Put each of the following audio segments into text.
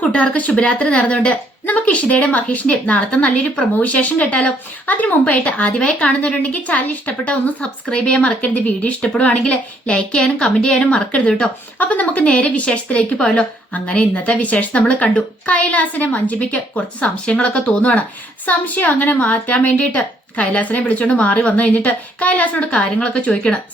കൂട്ടുകാർക്ക് ശുഭരാത്രി നേർന്നുകൊണ്ട് നമുക്ക് ഇഷിതയുടെ മഹേഷിന്റെയും നാളത്തെ നല്ലൊരു പ്രമോ വിശേഷം കേട്ടാലോ? അതിനു മുമ്പായിട്ട് ആദ്യമായി കാണുന്നവരുണ്ടെങ്കിൽ ചാനൽ ഇഷ്ടപ്പെട്ട ഒന്ന് സബ്സ്ക്രൈബ് ചെയ്യാൻ മറക്കരുത്. വീഡിയോ ഇഷ്ടപ്പെടുവാണെങ്കിൽ ലൈക്ക് ചെയ്യാനും കമന്റ് ചെയ്യാനും മറക്കരുത് കേട്ടോ. അപ്പൊ നമുക്ക് നേരെ വിശേഷത്തിലേക്ക് പോയാലോ? അങ്ങനെ ഇന്നത്തെ വിശേഷം നമ്മൾ കണ്ടു. കൈലാസിനെ മഞ്ജുമിക്ക് കുറച്ച് സംശയങ്ങളൊക്കെ തോന്നുവാണ്. സംശയം അങ്ങനെ മാറ്റാൻ വേണ്ടിയിട്ട് കൈലാസിനെ വിളിച്ചുകൊണ്ട് മാറി വന്നു കഴിഞ്ഞിട്ട് കൈലാസിനോട് കാര്യങ്ങളൊക്കെ ചോദിക്കണം.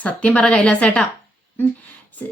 സത്യം പറ കൈലാസേട്ടാ.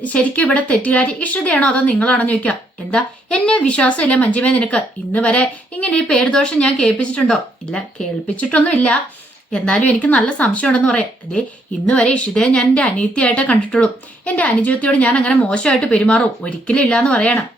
ശരിക്കും ഇവിടെ തെറ്റുകാരി ഇഷ്ടതയാണോ അതോ നിങ്ങളാണെന്ന് ചോദിക്കാം. എന്താ? എന്നെ വിശ്വാസമില്ല മഞ്ജുമേ നിനക്ക്. ഇന്ന് വരെ ഇങ്ങനെ ഒരു പേരുദോഷം ഞാൻ കേൾപ്പിച്ചിട്ടുണ്ടോ? ഇല്ല കേൾപ്പിച്ചിട്ടൊന്നുമില്ല. എന്നാലും എനിക്ക് നല്ല സംശയമുണ്ടെന്ന് പറയാം. അതെ ഇന്ന് വരെ ഇഷിതയെ ഞാൻ എന്റെ അനീതിയായിട്ടേ കണ്ടിട്ടുള്ളൂ. എന്റെ അനുജത്തിയോട് ഞാൻ അങ്ങനെ മോശമായിട്ട് പെരുമാറും. ഒരിക്കലും ഇല്ല എന്ന് പറയണം.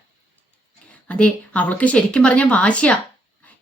അതെ അവൾക്ക് ശരിക്കും പറഞ്ഞ വാശിയാ.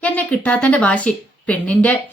എന്നെ കിട്ടാത്തന്റെ വാശി. പെണ്ണിന്റെ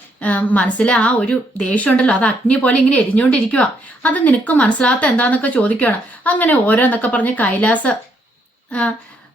മനസ്സിലെ ആ ഒരു ദേഷ്യം ഉണ്ടല്ലോ അത് അഗ്നി പോലെ ഇങ്ങനെ എരിഞ്ഞുകൊണ്ടിരിക്കുക അത് നിനക്ക് മനസ്സിലാത്ത എന്താന്നൊക്കെ ചോദിക്കുകയാണ് അങ്ങനെ ഓരോന്നൊക്കെ പറഞ്ഞ് കൈലാസ്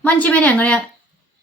മഞ്ജുമേനെ അങ്ങനെ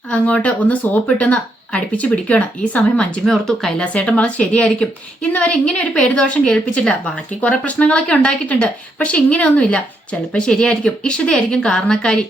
അങ്ങോട്ട് ഒന്ന് സോപ്പിട്ടെന്ന് അടുപ്പിച്ച് പിടിക്കുകയാണ് ഈ സമയം മഞ്ജുമ ഓർത്തു കൈലാസേട്ടൻ പറഞ്ഞത് ശരിയായിരിക്കും. ഇന്ന് വരെ ഇങ്ങനെ ഒരു പേരുദോഷം കേൾപ്പിച്ചില്ല ബാക്കി കുറെ പ്രശ്നങ്ങളൊക്കെ ഉണ്ടാക്കിയിട്ടുണ്ട്. പക്ഷെ ഇങ്ങനെയൊന്നുമില്ല. ചിലപ്പോൾ ശരിയായിരിക്കും. ഇഷിതയായിരിക്കും കാരണക്കാരി.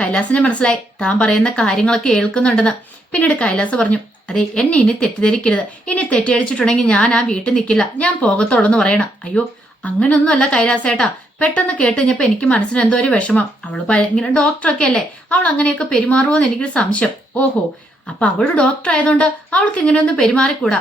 കൈലാസിനെ മനസ്സിലായി. താൻ പറയുന്ന കാര്യങ്ങളൊക്കെ ഏൽക്കുന്നുണ്ടെന്ന്. പിന്നീട് കൈലാസ് പറഞ്ഞു അതെ എന്നെ ഇനി തെറ്റിദ്ധരിക്കരുത്. ഇനി തെറ്റിദ്ധരിച്ചിട്ടുണ്ടെങ്കിൽ ഞാൻ ആ വീട്ടിൽ നിൽക്കില്ല. ഞാൻ പോകത്തുള്ളൂ എന്ന് പറയണം. അയ്യോ അങ്ങനൊന്നുമല്ല കൈലാസേട്ടാ. പെട്ടെന്ന് കേട്ട് കഴിഞ്ഞപ്പോ എനിക്ക് മനസ്സിന് എന്തോ ഒരു വിഷമം. അവൾ ഇങ്ങനെ ഡോക്ടറൊക്കെ അല്ലേ? അവൾ അങ്ങനെയൊക്കെ പെരുമാറുമോ എന്ന് എനിക്കൊരു സംശയം. ഓഹോ അപ്പൊ അവൾ ഡോക്ടർ ആയതുകൊണ്ട് അവൾക്ക് ഇങ്ങനെയൊന്നും പെരുമാറിക്കൂടാ?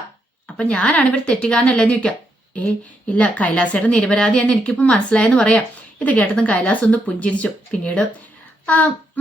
അപ്പൊ ഞാനാണ് ഇവർ തെറ്റുകാരനല്ലെന്ന് ചോദിക്കാം ഏ ഇല്ല കൈലാസേട്ടൻ നിരപരാധിയെന്ന് എനിക്കിപ്പോ മനസ്സിലായെന്ന് പറയാം. ഇത് കേട്ടതും കൈലാസ് ഒന്ന് പുഞ്ചിരിച്ചു. പിന്നീട്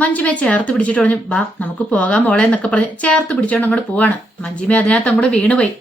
മഞ്ജുമയെ ചേർത്ത് പിടിച്ചിട്ട് പറഞ്ഞു ബാ നമുക്ക് പോകാൻ മോളെ എന്നൊക്കെ പറഞ്ഞ് ചേർത്ത് പിടിച്ചോണ്ട് അങ്ങോട്ട് പോവാണ്. മഞ്ജിമെ അതിനകത്ത് അങ്ങോട്ട് വീണുപോയി.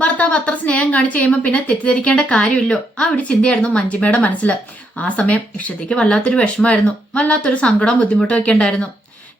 ഭർത്താവ് അത്ര സ്നേഹം കാണിച്ചു കഴിയുമ്പോൾ പിന്നെ തെറ്റിദ്ധരിക്കേണ്ട കാര്യമില്ലോ. ആ ഒരു ചിന്തയായിരുന്നു മഞ്ജിമയുടെ മനസ്സിൽ ആ സമയം ഇഷ്ടത്തേക്ക് വല്ലാത്തൊരു വിഷമമായിരുന്നു. വല്ലാത്തൊരു സങ്കടവും ബുദ്ധിമുട്ടും ഒക്കെ ഉണ്ടായിരുന്നു.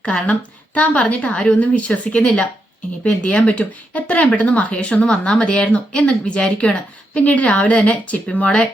കാരണം താൻ പറഞ്ഞിട്ട് ആരും ഒന്നും വിശ്വസിക്കുന്നില്ല. ഇനിയിപ്പോ എന്ത് ചെയ്യാൻ പറ്റും? എത്രയും പെട്ടെന്ന് മഹേഷ് ഒന്ന് വന്നാൽ മതിയായിരുന്നു എന്ന് വിചാരിക്കുകയാണ് പിന്നീട് രാവിലെ തന്നെ ചിപ്പിമോളെ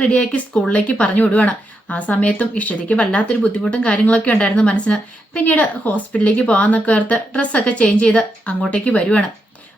റെഡിയാക്കി സ്കൂളിലേക്ക് പറഞ്ഞു വിടുവാണ്. ആ സമയത്തും ഇഷ്ടതയ്ക്ക് വല്ലാത്തൊരു ബുദ്ധിമുട്ടും കാര്യങ്ങളൊക്കെ ഉണ്ടായിരുന്നു മനസ്സിന്. പിന്നീട് ഹോസ്പിറ്റലിലേക്ക് പോകാന്നൊക്കെ ഓർത്ത് ഡ്രസ്സൊക്കെ ചേഞ്ച് ചെയ്ത് അങ്ങോട്ടേക്ക് വരുവാണ്.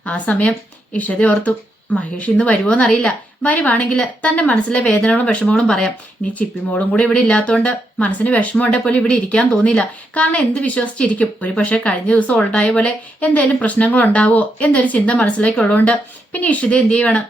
ആ സമയം ഇഷത ഓർത്തു മഹേഷ് ഇന്ന് വരുമോന്ന് അറിയില്ല വരുവാണെങ്കിൽ തന്റെ മനസ്സിലെ വേദനകളും വിഷമങ്ങളും പറയാം. ഇനി ചിപ്പിമോളും കൂടെ ഇവിടെ ഇല്ലാത്തതുകൊണ്ട് മനസ്സിന് വിഷമമുണ്ടെ പോലും ഇവിടെ ഇരിക്കാൻ തോന്നിയില്ല. കാരണം എന്ത് വിശ്വസിച്ചിരിക്കും? ഒരു പക്ഷേ കഴിഞ്ഞ ദിവസം ഓൾഡായ പോലെ എന്തെങ്കിലും പ്രശ്നങ്ങൾ ഉണ്ടാവോ? എന്നൊരു ചിന്ത മനസ്സിലേക്ക് ഉള്ളതുകൊണ്ട് പിന്നെ ഇഷിത എന്ത് ചെയ്യുവാണ്?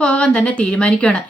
പോകാൻ തന്നെ തീരുമാനിക്കുകയാണ്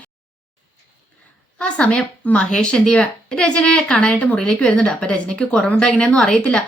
ആ സമയം മഹേഷ് എന്ത് ചെയ്യുക രചനയെ കാണാനായിട്ട് മുറിയിലേക്ക് വരുന്നുണ്ട്. അപ്പൊ രചനയ്ക്ക് കുറവുണ്ടോ എങ്ങനെയൊന്നും അറിയത്തില്ല.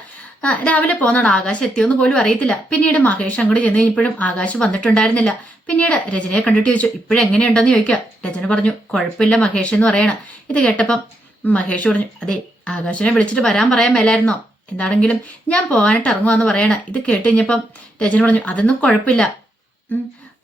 രാവിലെ പോകുന്നതാണ്. ആകാശ് എത്തിയെന്ന് പോലും അറിയത്തില്ല. പിന്നീട് മഹേഷ് അങ്ങോട്ട് ചെന്ന് കഴിഞ്ഞപ്പോഴും ആകാശ് വന്നിട്ടുണ്ടായിരുന്നില്ല. പിന്നീട് രചനയെ കണ്ടിട്ട് ചോദിച്ചു ഇപ്പോഴെങ്ങനെയുണ്ടെന്ന് ചോദിക്കുക രചന പറഞ്ഞു കുഴപ്പമില്ല മഹേഷ് എന്ന് പറയണം. ഇത് കേട്ടപ്പം മഹേഷ് പറഞ്ഞു അതെ ആകാശിനെ വിളിച്ചിട്ട് വരാൻ പറയാൻ മേലായിരുന്നോ? എന്താണെങ്കിലും ഞാൻ പോകാനായിട്ട് ഇറങ്ങുവാന്ന് പറയണ. ഇത് കേട്ട് കഴിഞ്ഞപ്പം രചന പറഞ്ഞു അതൊന്നും കുഴപ്പമില്ല.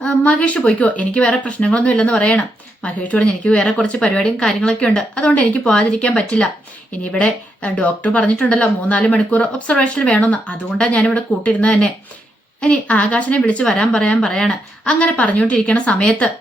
മഹേഷ് പോയിക്കോ എനിക്ക് വേറെ പ്രശ്നങ്ങളൊന്നും ഇല്ലെന്ന് പറയണം. മഹേഷ് പറഞ്ഞു എനിക്ക് വേറെ കുറച്ച് പരിപാടിയും കാര്യങ്ങളൊക്കെ ഉണ്ട്. അതുകൊണ്ട് എനിക്ക് പോകാതിരിക്കാൻ പറ്റില്ല. ഇനി ഇവിടെ ഡോക്ടർ പറഞ്ഞിട്ടുണ്ടല്ലോ മൂന്നാൽ മണിക്കൂർ ഒബ്സർവേഷൻ വേണമെന്ന്. അതുകൊണ്ടാണ് ഞാനിവിടെ കൂട്ടിരുന്നത് തന്നെ. ഇനി ആകാശനെ വിളിച്ച് വരാൻ പറയാൻ പറയാണ്. അങ്ങനെ പറഞ്ഞുകൊണ്ടിരിക്കുന്ന സമയത്ത്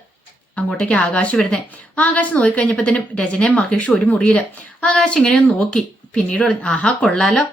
അങ്ങോട്ടേക്ക് ആകാശ് വരുന്നേ. ആകാശ് നോക്കിക്കഴിഞ്ഞപ്പോഴത്തേനും രചനയും മഹേഷും ഒരു മുറിയിൽ ആകാശ് ഇങ്ങനെയൊന്ന് നോക്കി. പിന്നീട് പറഞ്ഞു ആഹാ കൊള്ളാലോ.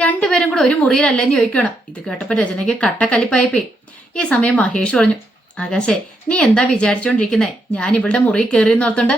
രണ്ടുപേരും കൂടെ ഒരു മുറിയിലല്ലെന്ന് ചോദിക്കണം ഇത് കേട്ടപ്പോ രചനയ്ക്ക് കട്ടക്കലിപ്പായി പോയി ഈ സമയം മഹേഷ് പറഞ്ഞു ആകാശേ നീ എന്താ വിചാരിച്ചോണ്ടിരിക്കുന്നേ? ഞാൻ ഇവളുടെ മുറി കയറി ഓർത്തുണ്ട്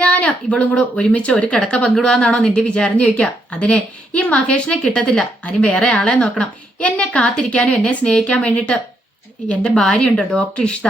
ഞാൻ ഇവളും കൂടെ ഒരുമിച്ച് ഒരു കിടക്ക പങ്കിടുവാന്നാണോ നിന്റെ വിചാരം ചോദിക്കുക അതിനെ ഈ മഹേഷിനെ കിട്ടത്തില്ല. അതിന് വേറെ ആളെ നോക്കണം. എന്നെ കാത്തിരിക്കാനും എന്നെ സ്നേഹിക്കാൻ വേണ്ടിയിട്ട് എന്റെ ഭാര്യയുണ്ട് ഡോക്ടർ ഇഷ്ട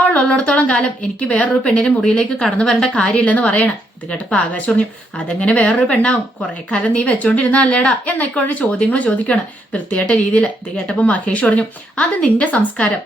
അവൾ ഉള്ളിടത്തോളം കാലം എനിക്ക് വേറൊരു പെണ്ണിന്റെ മുറിയിലേക്ക് കടന്നു വരേണ്ട കാര്യമില്ലെന്ന് പറയണം. ഇത് കേട്ടപ്പോ ആകാശ് പറഞ്ഞു അതെങ്ങനെ വേറൊരു പെണ്ണാവും? കുറെ കാലം നീ വെച്ചോണ്ടിരുന്ന അല്ലേടാ എന്നൊക്കെ ഉള്ള ചോദ്യങ്ങൾ ചോദിക്കണം വൃത്തിയായിട്ട രീതിയിൽ ഇത് കേട്ടപ്പോ മഹേഷ് പറഞ്ഞു അത് നിന്റെ സംസ്കാരം.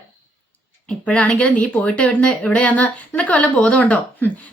ഇപ്പോഴാണെങ്കിലും നീ പോയിട്ട് ഇവിടുന്ന് എവിടെയാന്ന് നിനക്ക് വല്ല ബോധമുണ്ടോ?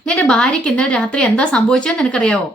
നിന്റെ ഭാര്യയ്ക്ക് ഇന്നലെ രാത്രി എന്താ സംഭവിച്ചതെന്ന് നിനക്കറിയാവോ?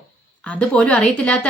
അതുപോലും അറിയത്തില്ലാത്ത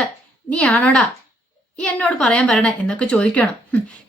നീ ആണോടാ നീ എന്നോട് പറയാൻ പറയണേ എന്നൊക്കെ ചോദിക്കണം.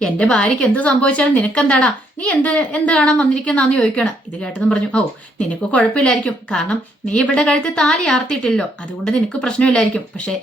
എന്റെ ഭാര്യയ്ക്ക് എന്ത് സംഭവിച്ചാലും നിനക്കെന്താടാ? നീ എന്ത് എന്ത് കാണാൻ വന്നിരിക്കുന്നാന്ന് ചോദിക്കണം. ഇത് കേട്ടതും പറഞ്ഞു ഓ നിനക്ക് കുഴപ്പമില്ലായിരിക്കും. കാരണം നീ ഇവിടെ കഴുത്ത് താലി ആർത്തിയിട്ടില്ലോ അതുകൊണ്ട് നിനക്ക് പ്രശ്നമില്ലായിരിക്കും. പക്ഷെ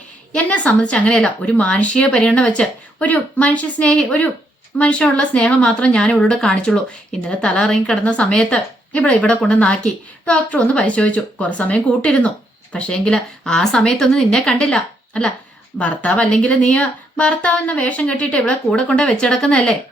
എന്നെ സംബന്ധിച്ച് അങ്ങനെയല്ല. ഒരു മാനുഷിക പരിഗണന വെച്ച് ഒരു മനുഷ്യ സ്നേഹി ഒരു മനുഷ്യനുള്ള സ്നേഹം മാത്രം ഞാൻ ഇവളോട് കാണിച്ചുള്ളൂ. ഇന്നലെ തല ഇറങ്ങി കിടന്ന സമയത്ത് ഇവിടെ ഇവിടെ കൊണ്ട് നാക്കി. ഡോക്ടർ ഒന്ന് പരിശോധിച്ചു. കുറെ സമയം കൂട്ടിരുന്നു. പക്ഷേങ്കിൽ ആ സമയത്തൊന്നും നിന്നെ കണ്ടില്ല. അല്ല ഭർത്താവ് അല്ലെങ്കിൽ നീ ഭർത്താവ് എന്ന വേഷം കെട്ടിയിട്ട് ഇവിടെ കൂടെ കൊണ്ട് വെച്ചടക്കുന്നതല്ലേ?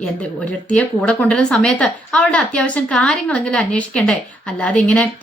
എന്റെ ഒരുത്തിയെ കൂടെ കൊണ്ടുവരുന്ന സമയത്ത് അവളുടെ അത്യാവശ്യം കാര്യങ്ങളെങ്കിലും അന്വേഷിക്കണ്ടേ? അല്ലാതെ ഇങ്ങനെ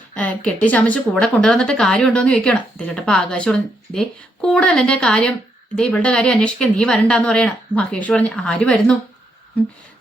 കെട്ടിച്ചമച്ച് കൂടെ കൊണ്ടുവന്നിട്ട് കാര്യമുണ്ടോ എന്ന് ചോദിക്കണം. ഇത് ആകാശം ദേ കൂടുതൽ എന്റെ കാര്യം ഇത് ഇവളുടെ കാര്യം അന്വേഷിക്കാൻ നീ വരണ്ടെന്ന് പറയണം. മഹേഷ് പറഞ്ഞു ആര് വരുന്നു?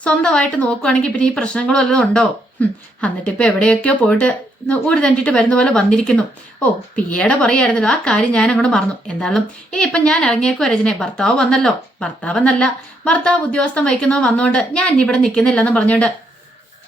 സ്വന്തമായിട്ട് നോക്കുവാണെങ്കിൽ പിന്നെ ഈ പ്രശ്നങ്ങൾ വല്ലതും ഉണ്ടോ. എന്നിട്ട് ഇപ്പൊ എവിടെയൊക്കെയോ പോയിട്ട് ഊര് തണ്ടിട്ട് വരുന്ന പോലെ വന്നിരിക്കുന്നു. ഓ പിയേടെ പറയായിരുന്നല്ലോ ആ കാര്യം ഞാൻ അങ്ങോട്ട് മറന്നു. എന്തായാലും ഇനി ഇപ്പൊ ഞാൻ ഇറങ്ങിയേക്കോ രചനെ ഭർത്താവ് വന്നല്ലോ. ഭർത്താവ് എന്നല്ല ഭർത്താവ് ഉദ്യോഗസ്ഥം വഹിക്കുന്നവൻ വന്നുകൊണ്ട് ഞാൻ ഇവിടെ നിൽക്കുന്നില്ലെന്ന് പറഞ്ഞുകൊണ്ട്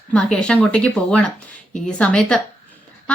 മഹേഷ് അങ്ങോട്ടേക്ക് പോവാണ്. ഈ സമയത്ത്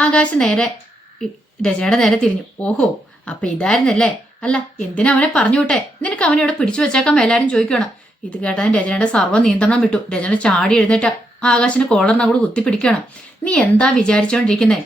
ആകാശ് നേരെ രചനയുടെ നേരെ തിരിഞ്ഞു. ഓഹോ അപ്പൊ ഇതായിരുന്നല്ലേ? അല്ല എന്തിനാ അവനെ പറഞ്ഞു വിട്ടെ? നിനക്ക് അവനെ ഇവിടെ പിടിച്ചു വെച്ചേക്കാൻ എല്ലാവരും ചോദിക്കണം ഇത് കേട്ടാൻ രചനയുടെ സർവ നിയന്ത്രണം വിട്ടു. രചന ചാടി എഴുന്നേറ്റ ആകാശിന് കോളറിനങ്ങോട് കുത്തിപ്പിടിക്കണം നീ എന്താ വിചാരിച്ചോണ്ടിരിക്കുന്നേ?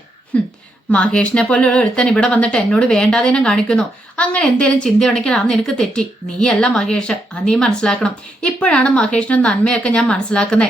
മഹേഷിനെ പോലെയുള്ള ഒരുത്തൻ ഇവിടെ വന്നിട്ട് എന്നോട് വേണ്ടാതേനം കാണിക്കുന്നു. അങ്ങനെ എന്തേലും ചിന്തയുണ്ടെങ്കിൽ അന്ന് എനിക്ക് തെറ്റി. നീയല്ല മഹേഷ്. അത് നീ മനസ്സിലാക്കണം. ഇപ്പോഴാണ് മഹേഷിന്റെ നന്മയൊക്കെ ഞാൻ മനസ്സിലാക്കുന്നേ.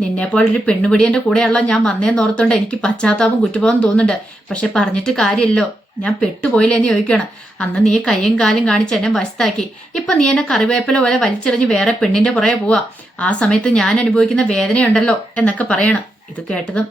നിന്നെ പോലൊരു പെണ്ണുപിടിയന്റെ കൂടെയുള്ള ഞാൻ വന്നേന്ന് ഓർത്തോണ്ട് എനിക്ക് പശ്ചാത്താപം കുറ്റബോധം തോന്നുന്നുണ്ട്. പക്ഷെ പറഞ്ഞിട്ട് കാര്യമില്ലോ ഞാൻ പെട്ടുപോയില്ലേ എന്ന് ചോദിക്കണം അന്ന് നീ കയ്യും കാലും കാണിച്ച് എന്നെ വശത്താക്കി. ഇപ്പൊ നീ എന്നെ കറിവേപ്പില പോലെ വലിച്ചെറിഞ്ഞ് വേറെ പെണ്ണിന്റെ പുറകെ പോവാ. ആ സമയത്ത് ഞാൻ അനുഭവിക്കുന്ന വേദനയുണ്ടല്ലോ എന്നൊക്കെ പറയണം. ഇത് കേട്ടതും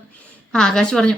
ആകാശ് പറഞ്ഞു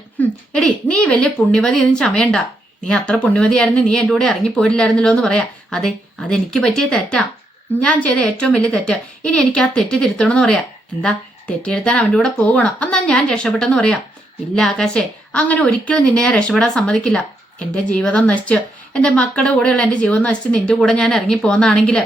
എടി നീ വലിയ പുണ്യവതി ഒന്നും ചമയണ്ട. നീ അത്ര പുണ്യവതിയായിരുന്നു നീ എന്റെ കൂടെ ഇറങ്ങിപ്പോയില്ലായിരുന്നല്ലോ എന്ന് പറയാം. അതെ അതെനിക്ക് പറ്റിയ തെറ്റാ. ഞാൻ ചെയ്ത ഏറ്റവും വലിയ തെറ്റ്. ഇനി എനിക്ക് ആ തെറ്റ് തിരുത്തണമെന്ന് പറയാം. എന്താ? തെറ്റിയെടുത്താൻ അവന്റെ കൂടെ പോകണം. അന്നാ ഞാൻ രക്ഷപ്പെട്ടെന്ന് പറയാം. ഇല്ല ആകാശേ അങ്ങനെ ഒരിക്കലും നിന്നെ ഞാൻ രക്ഷപ്പെടാൻ സമ്മതിക്കില്ല. എന്റെ ജീവിതം നശിച്ചു. എന്റെ മക്കളുടെ കൂടെയുള്ള എന്റെ ജീവിതം നശിച്ച് നിന്റെ കൂടെ ഞാൻ ഇറങ്ങി പോന്നാണെങ്കിൽ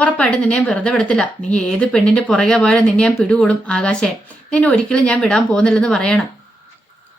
ഉറപ്പായിട്ട് നിന്നെ വെറുതെ വിടത്തില്ല. നീ ഏത് പെണ്ണിന്റെ പുറകെ പോയാലും നിന്നെ ഞാൻ പിടികൂടും ആകാശേ. നിന്നെ ഒരിക്കലും ഞാൻ വിടാൻ പോകുന്നില്ലെന്ന് പറയണം.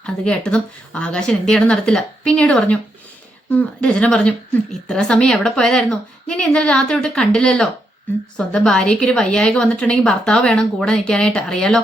അത് കേട്ടതും ആകാശൻ എന്ത് ചെയ്യണം നടത്തില്ല പിന്നീട് പറഞ്ഞു. രചന പറഞ്ഞു. ഇത്ര സമയം എവിടെ പോയതായിരുന്നു? നിന്നെ ഇന്നലെ രാത്രി തൊട്ട് കണ്ടില്ലല്ലോ. സ്വന്തം ഭാര്യയ്ക്ക് ഒരു വയ്യായിക വന്നിട്ടുണ്ടെങ്കിൽ ഭർത്താവ് വേണം കൂടെ നിൽക്കാനായിട്ട്. അറിയാലോ?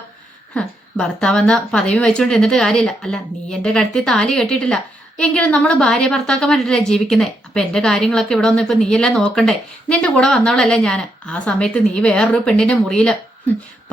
ഭർത്താവ് എന്ന പദവി വെച്ചുകൊണ്ട് എന്നിട്ട് കാര്യമില്ല. അല്ല നീ എന്റെ കഴുത്തിൽ താലി കെട്ടിയിട്ടില്ല. എങ്കിലും നമ്മൾ ഭാര്യ ഭർത്താക്കന്മാരല്ലേ ജീവിക്കുന്നത് അപ്പൊ എന്റെ കാര്യങ്ങളൊക്കെ ഇവിടെ വന്ന് നീയല്ലേ നോക്കണ്ടേ? നിന്റെ കൂടെ വന്നവളല്ലേ ഞാൻ ആ സമയത്ത് നീ വേറൊരു പെണ്ണിന്റെ മുറിയിൽ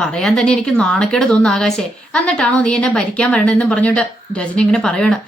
പറയാൻ തന്നെ എനിക്ക് നാണക്കേട് തോന്നുന്നു ആകാശേ. എന്നിട്ടാണോ നീ എന്നെ ഭരിക്കാൻ വരണമെന്നും പറഞ്ഞുകൊണ്ട് രജനി ഇങ്ങനെ പറയണം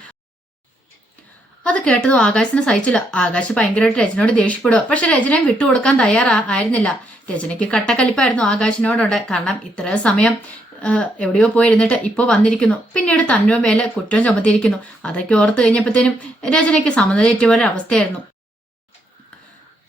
അത് കേട്ടതും ആകാശിന് സഹിച്ചില്ല. ആകാശ് ഭയങ്കരമായിട്ട് രചനയോട് ദേഷ്യപ്പെടുക പക്ഷെ രജനയെ വിട്ടുകൊടുക്കാൻ തയ്യാറായിരുന്നില്ല രജനയ്ക്ക് കട്ടക്കലിപ്പായിരുന്നു ആകാശിനോടുണ്ട്. കാരണം ഇത്ര സമയം ആ, പോയി പോയിരുന്നിട്ട് ഇപ്പോൾ വന്നിരിക്കുന്നു. പിന്നീട് തന്നോ മേലെ കുറ്റം ചുമത്തിയിരിക്കുന്നു. അതൊക്കെ ഓർത്ത് കഴിഞ്ഞപ്പോഴത്തേനും രചനയ്ക്ക് സമനില അവസ്ഥയായിരുന്നു.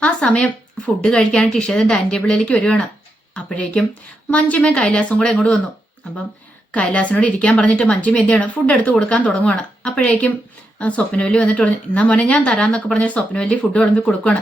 ആ സമയം ഫുഡ് കഴിക്കാൻ ഇഷേതന്റെ ഡൈനിങ് ടേബിളിലേക്ക് വരുവാണ്. അപ്പോഴേക്കും മഞ്ജുമയും കൈലാസും കൂടെ ഇങ്ങോട്ട് വന്നു. അപ്പം കൈലാസിനോട് ഇരിക്കാൻ പറഞ്ഞിട്ട് മഞ്ജുമ എന്തിയാണ് ഫുഡ് എടുത്ത് കൊടുക്കാൻ തുടങ്ങുവാണ്. അപ്പോഴേക്കും സ്വപ്നവല്ലി വന്നിട്ട് പറഞ്ഞു എന്നാ മോനെ ഞാൻ തരാമെന്നൊക്കെ പറഞ്ഞ സ്വപ്നവല്ലി ഫുഡ് വിളമ്പി കൊടുക്കുവാണ്.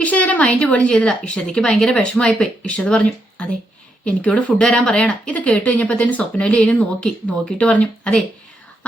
ഇഷതിനെ മൈൻഡ് പോലും ചെയ്തില്ല. ഇഷതിക്ക് ഭയങ്കര വിഷമമായിപ്പോയി. ഇഷത് പറഞ്ഞു അതെ എനിക്കോട് ഫുഡ് തരാൻ പറയണം. ഇത് കേട്ട് കഴിഞ്ഞപ്പോഴത്തേന് സ്വപ്നയിൽ ഇനി നോക്കി നോക്കിയിട്ട് പറഞ്ഞു അതെ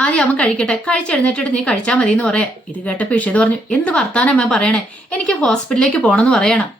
ആദ്യം അവൻ കഴിക്കട്ടെ. കഴിച്ചെഴുന്നേറ്റിട്ട് നീ കഴിച്ചാൽ മതി എന്ന് പറയാം. ഇത് കേട്ടപ്പോൾ ഇഷത് പറഞ്ഞു എന്ത് വർത്താനം അമ്മ പറയണേ? എനിക്ക് ഹോസ്പിറ്റലിലേക്ക് പോകണമെന്ന് പറയണം.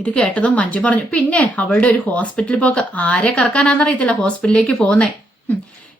ഇത് കേട്ടതും മഞ്ജു പറഞ്ഞു പിന്നെ അവളുടെ ഒരു ഹോസ്പിറ്റലിൽ പോക്ക് ആരെ കറക്കാനാന്നറിയത്തില്ല ഹോസ്പിറ്റലിലേക്ക് പോകുന്നേ.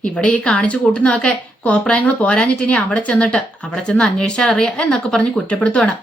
ഇവിടെ ഈ കാണിച്ചു കൂട്ടുന്നതൊക്കെ കോപ്രായങ്ങൾ പോരാഞ്ഞിട്ട് ഇനി അവിടെ ചെന്നിട്ട് അവിടെ ചെന്ന് അന്വേഷിച്ചാൽ അറിയാം എന്നൊക്കെ പറഞ്ഞ് കുറ്റപ്പെടുത്തുവാണ്.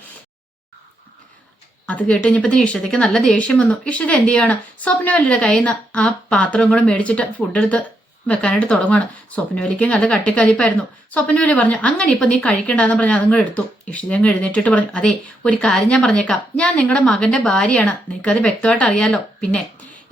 അത് കേട്ട് കഴിഞ്ഞപ്പത്തിന് ഇഷതയ്ക്ക് നല്ല ദേഷ്യം വന്നു. ഇഷത എന്ത് ചെയ്യാണ് സ്വപ്നവല്ലിയുടെ കയ്യിൽ നിന്ന് ആ പാത്രം കൂടെ മേടിച്ചിട്ട് ഫുഡ് എടുത്ത് വെക്കാനായിട്ട് തുടങ്ങുകയാണ് സ്വപ്നവലിക്ക് നല്ല കട്ടിക്കലിപ്പായിരുന്നു സ്വപ്നവലി പറഞ്ഞു അങ്ങനെ ഇപ്പൊ നീ കഴിക്കണ്ടെന്ന് പറഞ്ഞ് അതും കൂടെ എടുത്തു. ഇഷിത അങ്ങ് എഴുന്നേറ്റിട്ട് പറഞ്ഞു അതെ ഒരു കാര്യം ഞാൻ പറഞ്ഞേക്കാം. ഞാൻ നിങ്ങളുടെ മകന്റെ ഭാര്യയാണ്. നിനക്കത് വ്യക്തമായിട്ട് അറിയാലോ. പിന്നെ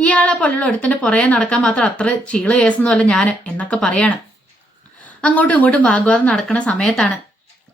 ഇയാളെ പോലുള്ള ഒരുത്തിന്റെ പുറകെ നടക്കാൻ മാത്രം അത്ര ചീൾ കേസൊന്നുമല്ല ഞാൻ എന്നൊക്കെ പറയാണ്. അങ്ങോട്ടും ഇങ്ങോട്ടും വാഗ്വാദം നടക്കുന്ന സമയത്താണ്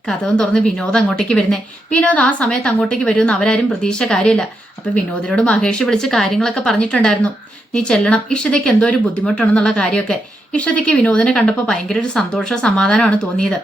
കഥവും തുറന്ന് വിനോദ് അങ്ങോട്ടേക്ക് വരുന്നേ. വിനോദ് ആ സമയത്ത് അങ്ങോട്ടേക്ക് വരുമെന്ന് അവരാരും പ്രതീക്ഷ കാര്യമില്ല. അപ്പൊ വിനോദിനോട് മഹേഷ് വിളിച്ച് കാര്യങ്ങളൊക്കെ പറഞ്ഞിട്ടുണ്ടായിരുന്നു. നീ ചെല്ലണം. ഇഷ്ടതയ്ക്ക് എന്തോ ഒരു ബുദ്ധിമുട്ടുണ്ടെന്നുള്ള കാര്യമൊക്കെ. ഇഷ്ടതയ്ക്ക് വിനോദിനെ കണ്ടപ്പോൾ ഭയങ്കര ഒരു സന്തോഷ സമാധാനമാണ് തോന്നിയത്.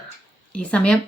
ഈ സമയം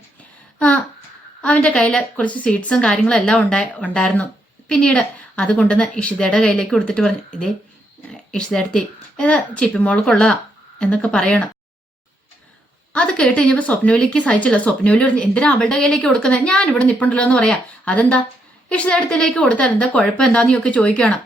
അവന്റെ കയ്യിൽ കുറച്ച് സ്വീറ്റ്സും കാര്യങ്ങളും എല്ലാം ഉണ്ടായി ഉണ്ടായിരുന്നു. പിന്നീട് അത് കൊണ്ടുവന്ന് ഇഷിതയുടെ കയ്യിലേക്ക് കൊടുത്തിട്ട് പറഞ്ഞു ഇതേ ഇഷിതടുത്തി ഇത് ചിപ്പിമോൾക്കുള്ളതാ എന്നൊക്കെ പറയണം. അത് കേട്ട് കഴിഞ്ഞപ്പോൾ സ്വപ്നവലിക്ക് സഹിച്ചില്ല. സ്വപ്നവലി പറഞ്ഞു എന്തിനാ അവളുടെ കയ്യിലേക്ക് കൊടുക്കുന്നത് ഞാൻ ഇവിടെ നിപ്പുണ്ടല്ലോ എന്ന് പറയാം. അതെന്താ? ഇഷ്ടത്തിലേക്ക് കൊടുത്താൽ എന്താ? കുഴപ്പം എന്താന്ന് ഒക്കെ ചോദിക്കുകയാണ്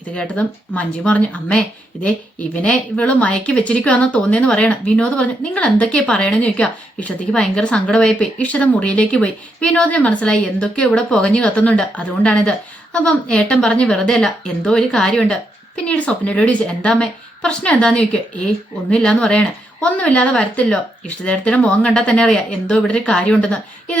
ഇത് കേട്ടതും മഞ്ജു പറഞ്ഞു അമ്മേ ഇതേ ഇവനെ ഇവൾ മയക്കി വെച്ചിരിക്കുവാന്ന് തോന്നിയെന്ന് പറയണം. വിനോദ് പറഞ്ഞു നിങ്ങൾ എന്തൊക്കെയാ പറയണെന്ന് ചോദിക്കുക ഇഷ്ടത്തേക്ക് ഭയങ്കര സങ്കടമായി പോയി ഇഷ്ടത മുറിയിലേക്ക് പോയി. വിനോദിന് മനസ്സിലായി എന്തൊക്കെയോ ഇവിടെ പുകഞ്ഞു കത്തുന്നുണ്ട്. അതുകൊണ്ടാണിത്. അപ്പം ഏട്ടൻ പറഞ്ഞ് വെറുതെ അല്ല എന്തോ ഒരു കാര്യമുണ്ട്. പിന്നീട് സ്വപ്നയിലോട് ചോദിച്ചു എന്താ അമ്മേ പ്രശ്നം എന്താന്ന് ചോദിക്കുക ഏയ് ഒന്നുമില്ലാന്ന് പറയണേ. ഒന്നുമില്ലാതെ വരത്തില്ലോ. ഇഷ്ടദേഹത്തിന് മുഖം കണ്ടാൽ തന്നെ അറിയാം എന്തോ ഇവിടെ ഒരു കാര്യമുണ്ടെന്ന്. ഇത്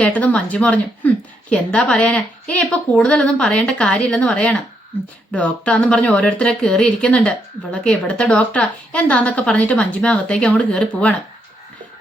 കേട്ടതും മഞ്ജു പറഞ്ഞു എന്താ പറയാനാ? ഇനി ഇപ്പൊ കൂടുതലൊന്നും പറയേണ്ട കാര്യമില്ലെന്ന് പറയണം. ഡോക്ടറാന്നും പറഞ്ഞ് ഓരോരുത്തരെ കയറി ഇരിക്കുന്നുണ്ട് ഇവളൊക്കെ എവിടുത്തെ ഡോക്ടറാ? എന്താന്നൊക്കെ പറഞ്ഞിട്ട് മഞ്ജുമ അകത്തേക്ക് അങ്ങോട്ട് കയറി പോവാണ്.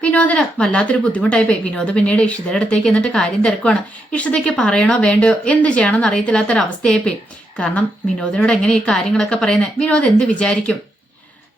വിനോദിന് വല്ലാത്തൊരു ബുദ്ധിമുട്ടായി പോയി വിനോദ് പിന്നീട് ഇഷിതയുടെ അടുത്തേക്ക് എന്നിട്ട് കാര്യം തിരക്കുവാണ്. ഇഷിതയ്ക്ക് പറയണോ വേണ്ടയോ? എന്ത് ചെയ്യണമെന്ന് അറിയത്തില്ലാത്തൊരവസ്ഥയായി പോയി കാരണം വിനോദിനോട് എങ്ങനെ ഈ കാര്യങ്ങളൊക്കെ പറയുന്നത് വിനോദ് എന്ത് വിചാരിക്കും?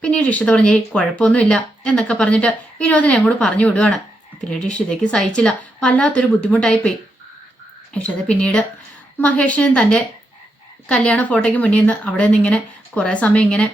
പിന്നീട് ഇഷിത പറഞ്ഞേ കുഴപ്പമൊന്നുമില്ല എന്നൊക്കെ പറഞ്ഞിട്ട് വിനോദിനെ അങ്ങോട്ട് പറഞ്ഞു വിടുവാണ്. പിന്നീട് ഇഷിതയ്ക്ക് സഹിച്ചില്ല. വല്ലാത്തൊരു ബുദ്ധിമുട്ടായി പോയി ഇഷിത പിന്നീട് മഹേഷിനും തന്റെ കല്യാണ ഫോട്ടോയ്ക്ക് മുന്നിൽ നിന്ന് അവിടെ നിന്ന് ഇങ്ങനെ കുറേ സമയം ഇങ്ങനെ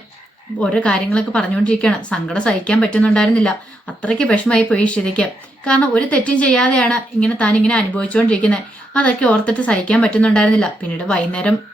ഓരോ കാര്യങ്ങളൊക്കെ പറഞ്ഞുകൊണ്ടിരിക്കുകയാണ്. സങ്കടം സഹിക്കാൻ പറ്റുന്നുണ്ടായിരുന്നില്ല. അത്രയ്ക്ക് വിഷമായി പോയി ഇഷിതയ്ക്ക്. കാരണം ഒരു തെറ്റും ചെയ്യാതെയാണ് ഇങ്ങനെ താൻ ഇങ്ങനെ അനുഭവിച്ചുകൊണ്ടിരിക്കുന്നത്. അതൊക്കെ ഓർത്തിട്ട് സഹിക്കാൻ പറ്റുന്നുണ്ടായിരുന്നില്ല. പിന്നീട് വൈകുന്നേരം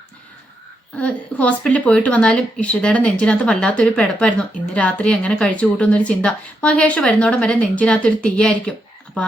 ഹോസ്പിറ്റലിൽ പോയിട്ട് വന്നാലും ഇഷിതയുടെ നെഞ്ചിനകത്ത് വല്ലാത്തൊരു പിടപ്പായിരുന്നു. ഇന്ന് രാത്രി അങ്ങനെ കഴിച്ചു കൂട്ടുന്നൊരു ചിന്ത. മഹേഷ് വരുന്നോടം വരെ നെഞ്ചിനകത്തൊരു തീയായിരിക്കും. അപ്പൊ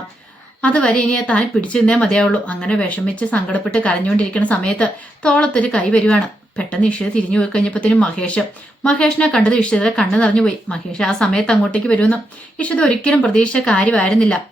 അതുവരെ ഇനി താൻ പിടിച്ചു നിന്നേ മതിയാവുള്ളൂ. അങ്ങനെ വിഷമിച്ച് സങ്കടപ്പെട്ട് കരഞ്ഞുകൊണ്ടിരിക്കുന്ന സമയത്ത് തോളത്തൊരു കൈ വരുവാണ്. പെട്ടെന്ന് ഇഷിത തിരിഞ്ഞു പോയി കഴിഞ്ഞപ്പോഴത്തേനും മഹേഷ്. മഹേഷിനെ കണ്ടത് ഇഷിതയുടെ കണ്ണു നിറഞ്ഞു പോയി. മഹേഷ് ആ സമയത്ത് അങ്ങോട്ടേക്ക് വരുമെന്ന് ഇഷിത ഒരിക്കലും പ്രതീക്ഷിച്ച കാര്യമായിരുന്നില്ല.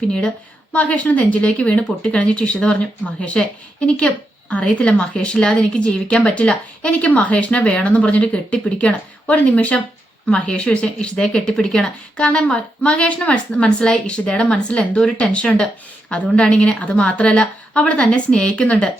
പിന്നീട് മഹേഷിന് നെഞ്ചിലേക്ക് വീണ് പൊട്ടിക്കളഞ്ഞിട്ട് ഇഷിത പറഞ്ഞു മഹേഷേ എനിക്ക് അറിയത്തില്ല മഹേഷ് ഇല്ലാതെ എനിക്ക് ജീവിക്കാൻ പറ്റില്ല. എനിക്ക് മഹേഷിനെ വേണമെന്ന് പറഞ്ഞിട്ട് കെട്ടിപ്പിടിക്കുകയാണ്. ഒരു നിമിഷം മഹേഷ് ഇഷ- ഇഷിതയെ കെട്ടിപ്പിടിക്കുകയാണ്. കാരണം മഹേഷിന് മനസ്സിലായി. ഇഷിതയുടെ മനസ്സിൽ എന്തോ ഒരു ടെൻഷൻ ഉണ്ട്. അതുകൊണ്ടാണ് ഇങ്ങനെ അത് മാത്രമല്ല അവൾ തന്നെ സ്നേഹിക്കുന്നുണ്ട്.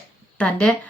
തന്റെ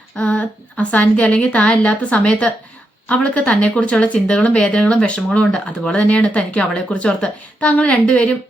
അസാന്നിധ്യം അല്ലെങ്കിൽ താൻ ഇല്ലാത്ത സമയത്ത് അവൾക്ക് തന്നെക്കുറിച്ചുള്ള ചിന്തകളും വേദനകളും വിഷമങ്ങളും ഉണ്ട്. അതുപോലെ തന്നെയാണ് തനിക്ക് അവളെക്കുറിച്ച് ഓർത്ത്. താങ്കൾ രണ്ടുപേരും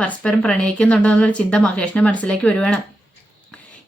പരസ്പരം പ്രണയിക്കുന്നുണ്ടോ എന്നൊരു ചിന്ത മഹേഷിന്റെ മനസ്സിലേക്ക് വരുവാണ്.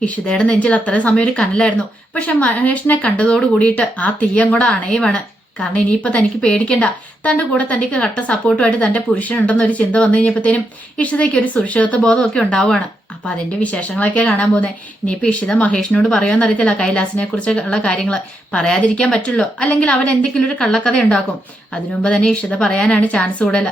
ഇഷിതയുടെ നെഞ്ചിൽ അത്ര സമയം ഒരു കനലായിരുന്നു. പക്ഷെ മഹേഷിനെ കണ്ടതോട് കൂടിയിട്ട് ആ തീയം കൂടെ അണയുവാണ്. കാരണം ഇനിയിപ്പോ തനിക്ക് പേടിക്കണ്ട. തന്റെ കൂടെ തനിക്ക് കട്ട സപ്പോർട്ടുമായിട്ട് തന്റെ പുരുഷനുണ്ടെന്നൊരു ചിന്ത വന്നു കഴിഞ്ഞപ്പോഴത്തേനും ഇഷിതയ്ക്ക് ഒരു സുരക്ഷിതത്വ ബോധമൊക്കെ ഉണ്ടാവുകയാണ് അപ്പൊ അതിന്റെ വിശേഷങ്ങളൊക്കെ കാണാൻ പോകുന്നത് ഇനിയിപ്പോ ഇഷിത മഹേഷിനോട് പറയാൻ അറിയത്തില്ല കൈലാസിനെ കുറിച്ചുള്ള കാര്യങ്ങൾ പറയാതിരിക്കാൻ പറ്റുള്ളൂ. അല്ലെങ്കിൽ അവൻ എന്തെങ്കിലും ഒരു കള്ളക്കഥ ഉണ്ടാക്കും അതിനുമുമ്പ് തന്നെ ഇഷിത പറയാനാണ് ചാൻസ് കൂടുതൽ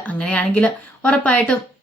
അങ്ങനെയാണെങ്കിൽ ഉറപ്പായിട്ടും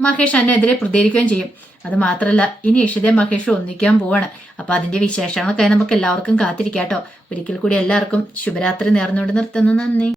മഹേഷ് അതിനെതിരെ പ്രതികരിക്കുകയും ചെയ്യും. അത് മാത്രമല്ല ഇനി ഇഷിതയും മഹേഷും ഒന്നിക്കാൻ പോവാണ്. അപ്പൊ അതിന്റെ വിശേഷങ്ങളൊക്കെ നമുക്ക് എല്ലാവർക്കും കാത്തിരിക്കാട്ടോ ഒരിക്കൽ കൂടി എല്ലാവർക്കും ശുഭരാത്രി നേർന്നുകൊണ്ട് നിർത്തുന്നു. നന്ദി.